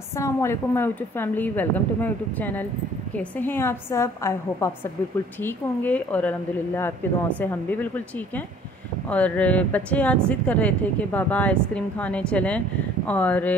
अस्सलाम वालेकुम my YouTube family welcome to my YouTube channel कैसे हैं आप सब? आई होप आप सब बिल्कुल ठीक होंगे और अल्हम्दुलिल्लाह आपके दुआओं से हम भी बिल्कुल ठीक हैं। और बच्चे आज ज़िद कर रहे थे कि बाबा आइसक्रीम खाने चलें और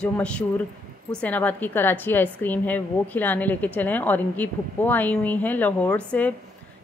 जो मशहूर हुसैनाबाद की कराची आइसक्रीम है, वो खिलाने लेके चलें और इनकी भुप्पो आई हुई हैं लाहौर से।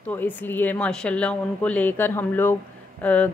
तो इसलिए माशाल्लाह उनको लेकर हम लोग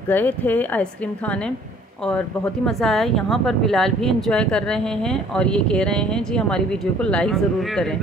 गए थे आइसक्रीम खाने। और बहुत ही मज़ा आया। यहाँ पर बिलाल भी इंजॉय कर रहे हैं और ये कह रहे हैं जी हमारी वीडियो को लाइक ज़रूर करें।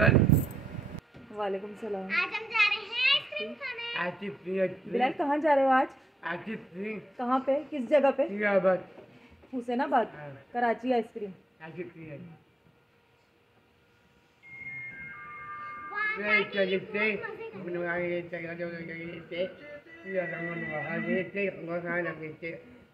वालेकुम सलाम। जा रहे हैं आइसक्रीम खाने। बिलाल कहाँ जा रहे हो आज? कहाँ पे? किस जगह पे? हुसैनाबाद कराची आइसक्रीम।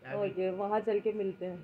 ओके वहाँ चल के मिलते हैं।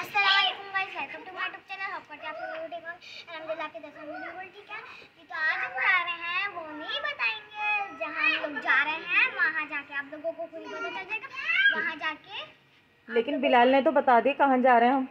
अस्सलाम वालेकुम guys welcome to my YouTube channel. Hope करते हैं आप लोग ठीक हो। अल्हम्दुलिल्लाह के दस में बिल्कुल ठीक है। ये तो आज हम जा रहे हैं वो नहीं बताएँगे जहाँ हम लोग जा रहे हैं वहाँ जाके आप लोगों को पूरी पता चल जाएगा। वहाँ जाके लेकिन बिलाल ने तो बता दिया कहाँ जा रहे हैं हम।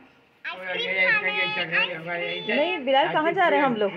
नहीं बिलाल कहाँ जा रहे हैं हम लोग?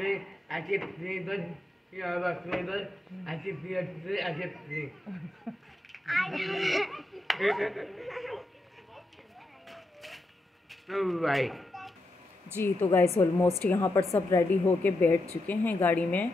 जी तो गाइस ऑलमोस्ट यहाँ पर सब रेडी होके बैठ चुके हैं गाड़ी में।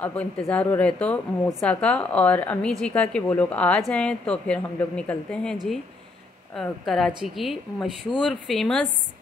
अब इंतज़ार हो रहे तो मूसा का और अम्मी जी का कि वो लोग आ जाएँ तो फिर हम लोग निकलते हैं जी। अ, कराची की मशहूर फ़ेमस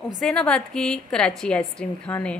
हुसैनाबाद की कराची आइसक्रीम खाने।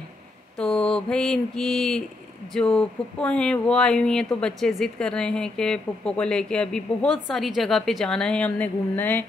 तो भाई इनकी जो पुप्पो हैं वो आई हुई हैं तो बच्चे ज़िद कर रहे हैं कि पुप्पो को लेके अभी बहुत सारी जगह पे जाना है हमने घूमना है।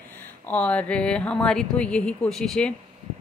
और हमारी तो यही कोशिश है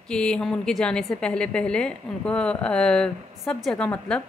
कि हम उनके जाने से पहले पहले उनको अ, सब जगह मतलब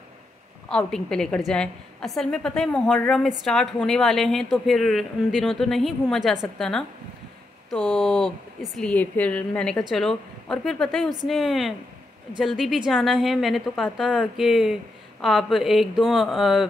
आउटिंग पे लेकर जाएँ। असल में पता है मुहर्रम स्टार्ट होने वाले हैं तो फिर उन दिनों तो नहीं घूमा जा सकता ना। तो इसलिए फिर मैंने कहा चलो। और फिर पता है उसने जल्दी भी जाना है। मैंने तो कहा था कि आप एक दो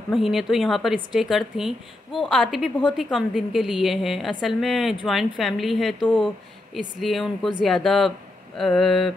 महीने तो यहाँ पर स्टे कर थी, वो आती भी बहुत ही कम दिन के लिए हैं। असल में जॉइंट फैमिली है तो इसलिए उनको ज़्यादा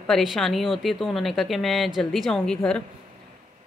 परेशानी होती है तो उन्होंने कहा कि मैं जल्दी जाऊँगी घर।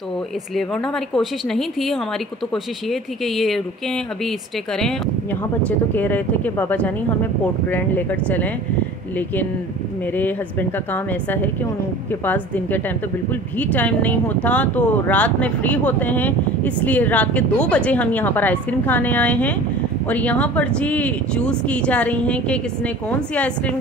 तो इसलिए, वरना हमारी कोशिश नहीं थी, हमारी तो कोशिश ये थी कि ये रुकें, अभी स्टे करें। यहाँ बच्चे तो कह रहे थे कि, बाबा जानी, हमें पोर्ट ब्रांड लेकर चलें। लेकिन मेरे हस्बैंड का काम ऐसा है कि उनके पास दिन के टाइम तो बिल्कुल भी टाइम नहीं होता तो रात में फ्री होते हैं इसलिए रात के दो बजे हम यहाँ पर आइसक्रीम खाने आए हैं। और यहाँ पर जी चूज़ की जा रही हैं कि किसने कौन सी आइसक्रीम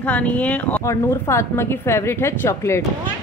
खानी है और नूर फातिमा की फेवरेट है चॉकलेट अच्छा।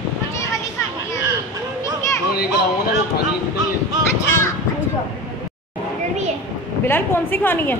बिलाल कौन सी खानी है?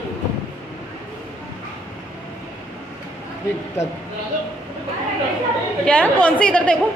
क्या है कौन सी इधर देखो?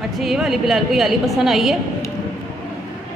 अच्छा ये वाली बिलाल को ये वाली पसंद आई है।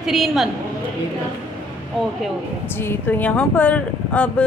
Three in one okay okay जी तो यहाँ पर अब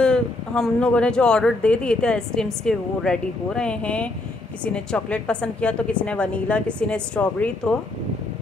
हम लोगों ने जो ऑर्डर दे दिए थे आइसक्रीम्स के वो रेडी हो रहे हैं। किसी ने चॉकलेट पसंद किया तो किसी ने वनीला किसी ने स्ट्रॉबेरी तो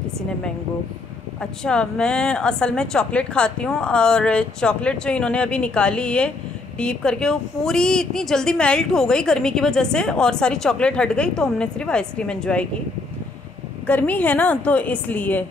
किसी ने मैंगो अच्छा मैं असल में चॉकलेट खाती हूँ और चॉकलेट जो इन्होंने अभी निकाली है डीप करके वो पूरी इतनी जल्दी मेल्ट हो गई गर्मी की वजह से और सारी चॉकलेट हट गई तो हमने सिर्फ़ आइसक्रीम एंजॉय की। गर्मी है ना तो इसलिए।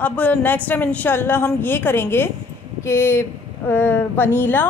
अब नेक्स्ट टाइम इंशाल्लाह हम ये करेंगे कि वनीला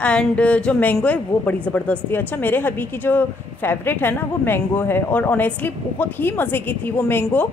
एंड जो मैंगो है, वो बड़ी ज़बरदस्त थी अच्छा मेरे हबी की जो फेवरेट है ना, वो मैंगो है और ऑनेस्टली बहुत ही मज़े की थी वो मैंगो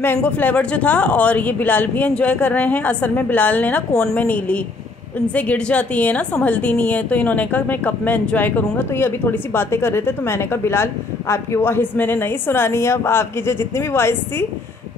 मैंगो फ्लेवर जो था और ये बिलाल भी एंजॉय कर रहे हैं। असल में बिलाल ने ना कोन में नहीं ली। उनसे गिर जाती है ना, संभलती नहीं है। तो इन्होंने कहा, मैं कब में एंजॉय करूँगा। तो ये अभी थोड़ी सी बातें कर रहे थे तो मैंने कहा, बिलाल, आपकी वॉइस मैंने नहीं सुनानी है। अब आपकी जो जितनी भी वॉइस थी,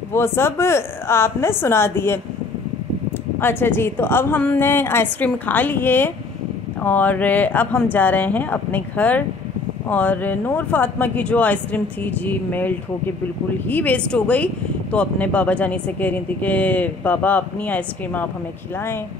वो सब आपने सुना दी है। अच्छा जी तो अब हमने आइसक्रीम खा लिए और अब हम जा रहे हैं अपने घर। और नूर फातिमा की जो आइसक्रीम थी, जी मेल्ट हो के बिल्कुल ही वेस्ट हो गई। तो अपने बाबा जानी से कह रही थी कि, बाबा, अपनी आइसक्रीम आप हमें खिलाएँ।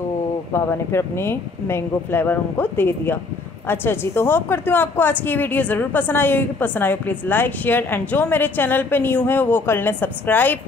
तो बाबा ने फिर अपने मैंगो फ्लेवर उनको दे दिया। अच्छा जी तो होप करती हूँ आपको आज की वीडियो ज़रूर पसंद आई होगी। पसंद आई हो प्लीज़ लाइक शेयर एंड जो मेरे चैनल पे न्यू है, वो कर लें सब्सक्राइब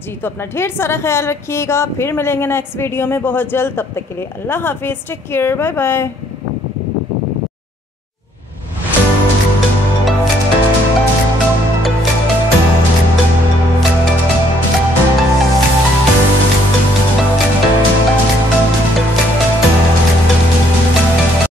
जी तो अपना ढेर सारा ख्याल रखिएगा। फिर मिलेंगे नेक्स्ट वीडियो में बहुत जल्द। तब तक के लिए अल्लाह हाफिज़ टेक केयर बाय बाय